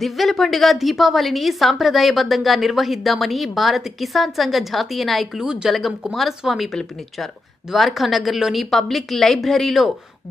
దివ్వెల పండుగ దీపావళిని సాంప్రదాయబద్ధంగా నిర్వహిద్దామని భారత్ కిసాన్ సంఘ జాతీయ నాయకులు జలగం కుమారస్వామి పిలుపునిచ్చారు. ద్వారకా నగర్లోని పబ్లిక్ లైబ్రరీలో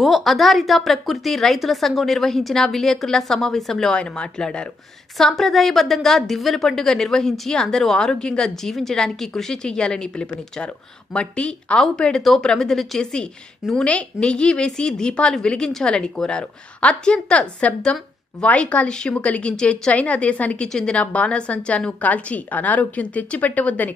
గో ఆధారిత ప్రకృతి రైతుల సంఘం నిర్వహించిన విలేకరుల సమావేశంలో ఆయన మాట్లాడారు. సాంప్రదాయబద్ధంగా దివ్వెల పండుగ నిర్వహించి అందరూ ఆరోగ్యంగా జీవించడానికి కృషి చేయాలని పిలుపునిచ్చారు. మట్టి ఆవు పేడతో ప్రమిదలు చేసి నూనె నెయ్యి వేసి దీపాలు వెలిగించాలని కోరారు. అత్యంత శబ్దం వాయు కాలుష్యము కలిగించే చైనా దేశానికి చెందిన బాణాసంచాను కాల్చి అనారోగ్యం తెచ్చిపెట్టవద్దని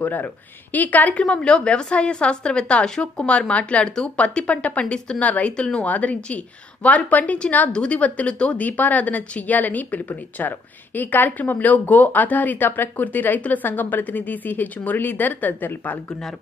కోరారు. ఈ కార్యక్రమంలో వ్యవసాయ శాస్త్రవేత్త అశోక్ కుమార్ మాట్లాడుతూ పత్తి పంట పండిస్తున్న రైతులను ఆదరించి వారు పండించిన దూదివత్తులతో దీపారాధన చెయ్యాలని పిలుపునిచ్చారు. ఈ కార్యక్రమంలో గో ఆధారిత ప్రకృతి రైతుల సంఘం ప్రతినిధి సిహెచ్ మురళీధర్ తదితరులు పాల్గొన్నారు.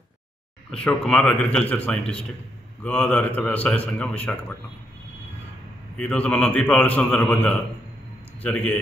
అశోక్ కుమార్ అగ్రికల్చర్ సైంటిస్ట్ గో ఆధారిత వ్యవసాయ సంఘం విశాఖపట్నం. ఈరోజు మనం దీపావళి సందర్భంగా జరిగే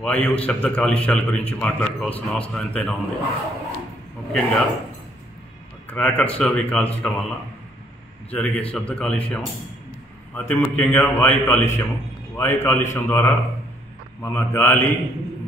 వాయు శబ్ద కాలుష్యాల గురించి మాట్లాడుకోవాల్సిన అవసరం ఎంతైనా ఉంది. ముఖ్యంగా క్రాకర్స్ అవి కాల్చడం వల్ల జరిగే శబ్ద కాలుష్యం అతి ముఖ్యంగా వాయు కాలుష్యము వాయు కాలుష్యం ద్వారా మన గాలి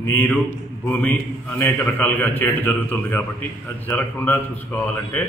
నీరు భూమి అనేక రకాలుగా చేటు జరుగుతుంది కాబట్టి అది జరగకుండా చూసుకోవాలంటే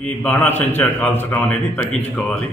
ఈ బాణాసంచా కాల్చడం అనేది తగ్గించుకోవాలి.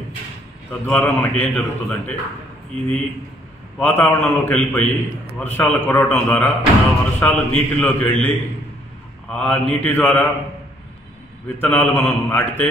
తద్వారా మనకి ఏం జరుగుతుందంటే ఇది వాతావరణంలోకి వెళ్ళిపోయి వర్షాలు కురవటం ద్వారా ఆ వర్షాలు నీటిలోకి వెళ్ళి ఆ నీటి ద్వారా విత్తనాలు మనం నాటితే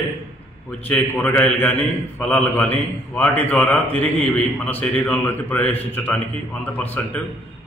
వచ్చే కూరగాయలు కానీ ఫలాలు కానీ వాటి ద్వారా తిరిగి ఇవి మన శరీరంలోకి ప్రవేశించడానికి వంద పర్సెంట్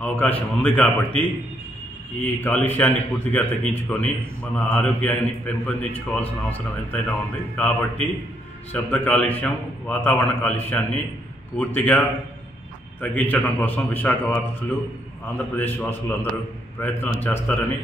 అవకాశం ఉంది కాబట్టి ఈ కాలుష్యాన్ని పూర్తిగా తగ్గించుకొని మన ఆరోగ్యాన్ని పెంపొందించుకోవాల్సిన అవసరం ఎంతైనా ఉంది. కాబట్టి శబ్ద కాలుష్యం వాతావరణ కాలుష్యాన్ని పూర్తిగా తగ్గించడం కోసం విశాఖ వాసులు ఆంధ్రప్రదేశ్ వాసులు అందరూ ప్రయత్నం చేస్తారని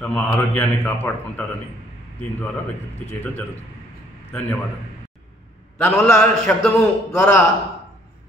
తమ ఆరోగ్యాన్ని కాపాడుకుంటారని దీని ద్వారా విజ్ఞప్తి చేయడం జరుగుతుంది. ధన్యవాదాలు. దానివల్ల శబ్దము ద్వారా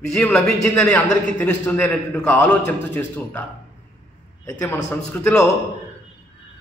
విజయం లభించిందని అందరికీ తెలుస్తుంది అనేటువంటి ఒక ఆలోచనతో చేస్తూ ఉంటారు. అయితే మన సంస్కృతిలో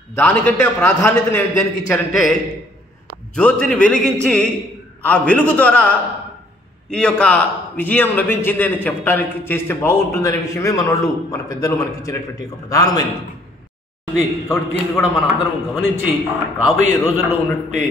దానికంటే ప్రాధాన్యతను దేనికి ఇచ్చారంటే జ్యోతిని వెలిగించి ఆ వెలుగు ద్వారా ఈ యొక్క విజయం లభించింది అని చెప్పడానికి చేస్తే బాగుంటుందనే విషయమే మన వాళ్ళు మన పెద్దలు మనకి ఇచ్చినటువంటి ఒక ప్రధానమైనది. కాబట్టి దీన్ని కూడా మనం అందరం గమనించి రాబోయే రోజుల్లో ఉన్నటువంటి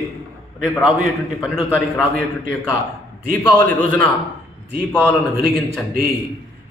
రేపు రాబోయేటువంటి పన్నెండో తారీఖు రాబోయేటువంటి యొక్క దీపావళి రోజున దీపావళిని వెలిగించండి.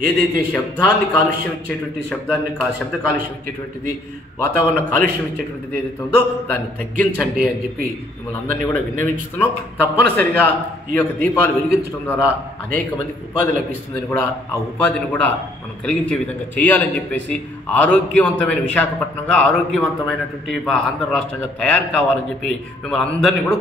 ఏదైతే శబ్దాన్ని కాలుష్యం ఇచ్చేటువంటి శబ్దాన్ని కా శబ్ద కాలుష్యం ఇచ్చేటువంటిది వాతావరణ కాలుష్యం ఇచ్చేటువంటిది ఏదైతే ఉందో దాన్ని తగ్గించండి అని చెప్పి మిమ్మల్ని అందరినీ కూడా విన్నవించుతున్నాం. తప్పనిసరిగా ఈ యొక్క దీపాలు వెలిగించడం ద్వారా అనేక మందికి ఉపాధి లభిస్తుందని కూడా ఆ ఉపాధిని కూడా మనం కలిగించే విధంగా చేయాలని చెప్పేసి ఆరోగ్యవంతమైన విశాఖపట్నంగా ఆరోగ్యవంతమైనటువంటి మా ఆంధ్ర రాష్ట్రంగా తయారు కావాలని చెప్పి మిమ్మల్ని అందరినీ కూడా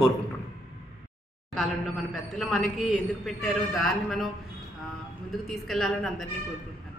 కోరుకుంటున్నాం. కాలంలో మన పెద్దలు మనకి ఎందుకు పెట్టారో దాన్ని మనం ముందుకు తీసుకెళ్ళాలని అందరినీ కోరుకుంటున్నాం